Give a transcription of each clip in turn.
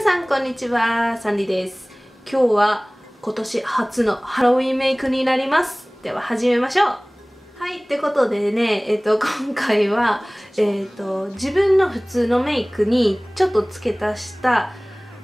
さんこんにちは。サンディです。今日は今年初のハロウィンメイクになります。では始めましょう。はいってことでねえっ、と今回はえっ、と自分の普通のメイクにちょっと付け足した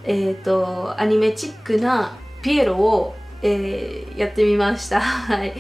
えっ、とアニメチックなピエロを、えー、やってみました。はい。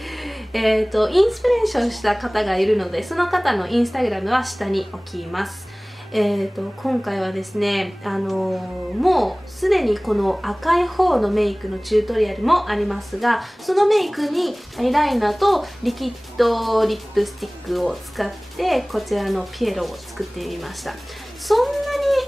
えっ、とインスピレーションした方がいるのでその方のインスタグラムは下に置きます。えーと、今回はですね、あのー、もうすでにこの赤い方のメイクのチュートリアルもありますがそのメイクにアイライナーとリキッドリップスティックを使ってこちらのピエロを作ってみました。そんなに、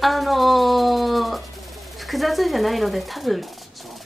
あのー、複雑じゃないので多分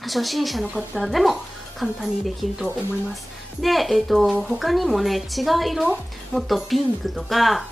初心者の方でも簡単にできると思います。で、えーと他にもね違う色もっとピンクとか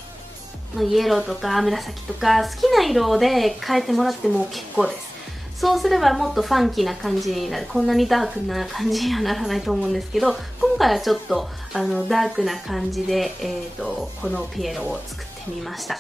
まあ、イエローとか紫とか好きな色で変えてもらっても結構です。そうすればもっとファンキーな感じになる。こんなにダークな感じにはならないと思うんですけど今回はちょっとあのダークな感じで、えーと、このピエロを作ってみました。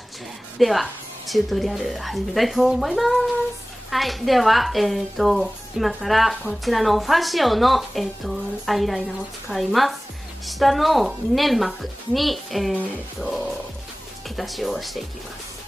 ではチュートリアル始めたいと思います。はい。では、えーと、今からこちらのファシオの、えーと、アイライナーを使います。下の粘膜に、えー、と毛足しをしていきます。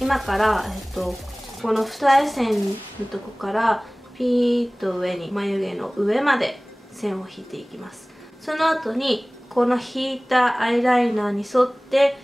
今から、えっと、この二重線のとこからピーッと上に眉毛の上まで線を引いていきます。その後にこの引いたアイライナーに沿って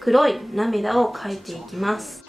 黒い涙を描いていきます。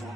We're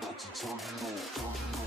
about to turn it on, turn it on.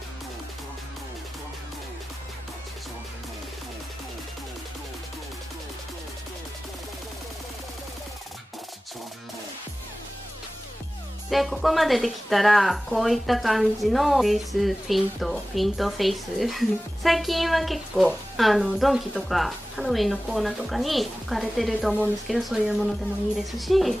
でここまでできたらこういった感じのフェイスペイントペイントフェイス。最近は結構あのドンキとかハロウィンのコーナーとかに置かれてると思うんですけどそういうものでもいいですし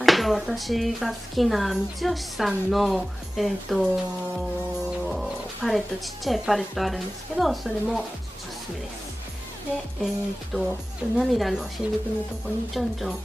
あと私が好きな三吉さんのえっ、ー、とパレットちっちゃいパレットあるんですけどそれもおすすめです。でえっ、ー、と涙の雫のとこにちょんちょん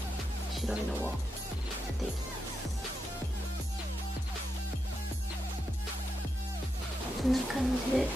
白いのをこんな感じで。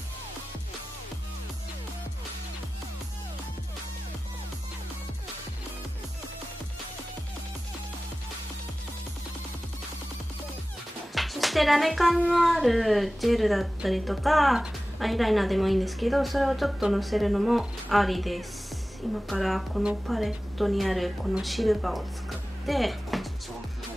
そしてラメ感のあるジェルだったりとかアイライナーでもいいんですけどそれをちょっとのせるのもありです。今からこのパレットにあるこのシルバーを使って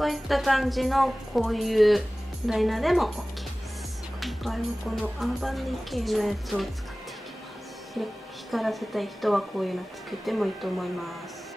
こういった感じのこういうライナーでも OK です。今回はこのアーバンディケイのやつを使っていきます。で光らせたい人はこういうのつけてもいいと思います。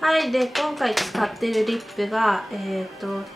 はい。で今回使ってるリップがえっ、ー、と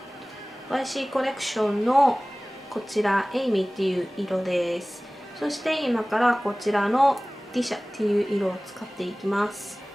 YC コレクションのこちらエイミーっていう色です。そして今からこちらのディシャっていう色を使っていきます。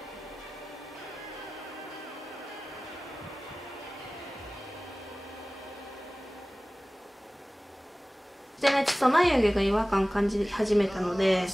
でねちょっと眉毛が違和感感じ始めたので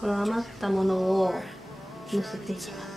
この余ったものをのせていきます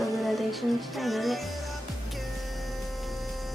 とグラデーションしたいので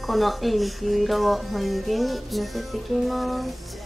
このエイミっていう色を眉毛にのせていきます。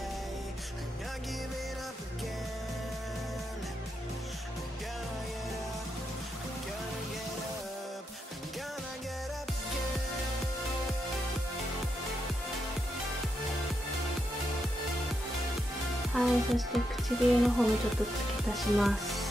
はいそして唇の方もちょっと付け足します。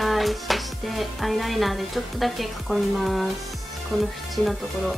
はいそしてアイライナーでちょっとだけ囲みます。この縁のところ。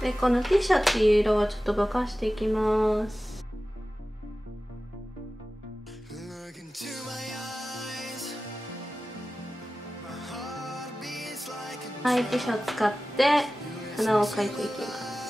でこのティッシャツっていう色はちょっとぼかしていきます。はい、ティッシュを使って鼻を描いていきます。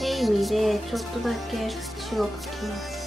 で、エイミでちょっとだけ縁を描きます。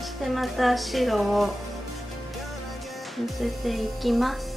そしてまた白をのせていきます。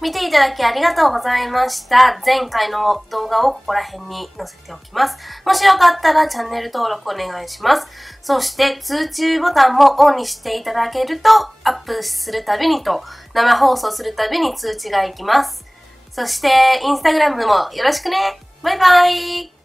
見ていただきありがとうございました。前回の動画をここら辺に載せておきます。もしよかったらチャンネル登録お願いします。そして通知ボタンもオンにしていただけるとアップするたびにと生放送するたびに通知がいきます。そしてインスタグラムもよろしくね。バイバイ